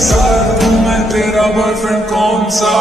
साथ तू मैं, तेरा बॉयफ्रेंड कौन सा?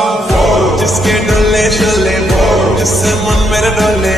जिसके डोले शोले जिससे मन मेरे डोले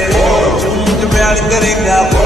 जो मुझे प्यार करेगा करेगा